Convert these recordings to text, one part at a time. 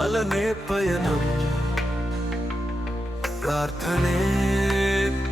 వలనే పయనం. ప్రార్థనే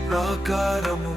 ప్రాకారము.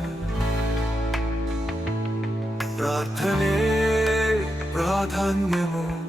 ప్రార్థనే ప్రాధాన్యము.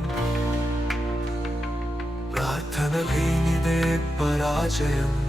ప్రార్థన లేనిదే పరాజయం.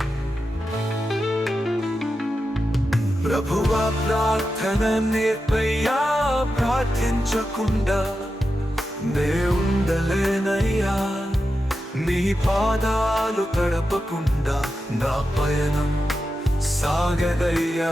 ప్రభువా ప్రార్థన నేర్పయ్యా ప్రార్థించకుండా పాదాలు గడపకుండా నా పయనం సాగదయ్యా.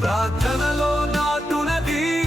ప్రార్థనలో నాటునది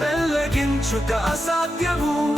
పెళ్ళగించుట అసాధ్యము.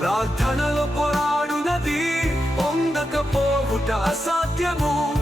ప్రార్థనలో పోరాడునది పొందకపోవుట అసాధ్యము.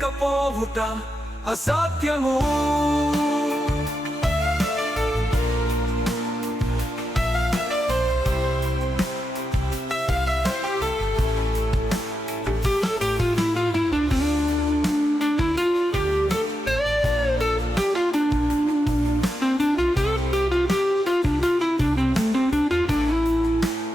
లేకపోవుట అసాధ్యము.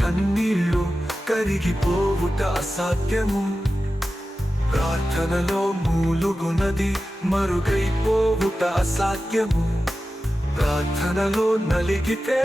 కన్నీళ్ళు కరిగిపోవుట అసాధ్యము. ప్రార్థనలో మూలుగునది మరుగైపోవుట అసాధ్యము. ప్రార్థనలో నలిగితే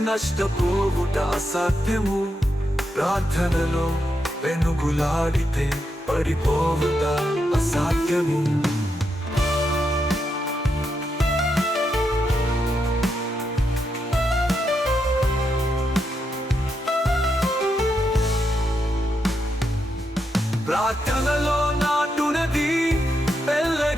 నష్టపోవుట అసాధ్యము. ప్రార్థనలో వెనుగులాడితే పడిపోవుట అసాధ్యము.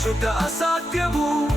పెళ్ళగించుట అసాధ్యము.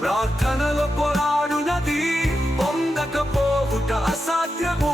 ప్రార్థనలో పొరాడునది పొందకపోవుట అసాధ్యము.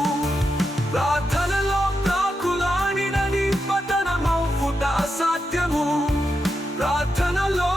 ప్రార్థనలో ప్రాకులాడినది పతనమవుట అసాధ్యము. ప్రార్థనలో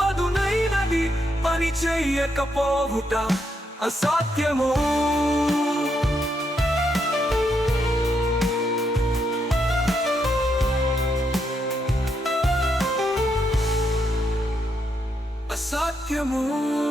పదునైనది పని చెయ్యకపోవుట అసాధ్యము. అసాధ్యము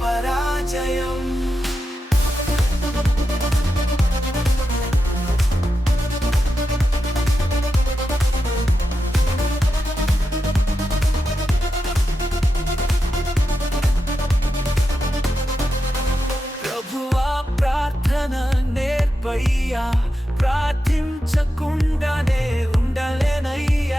పరాజయం.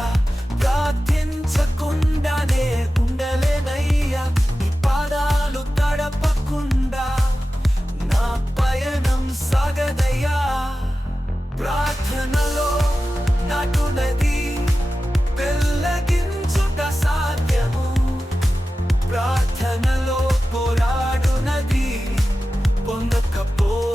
నేర్పయ్యా